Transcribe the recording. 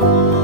嗯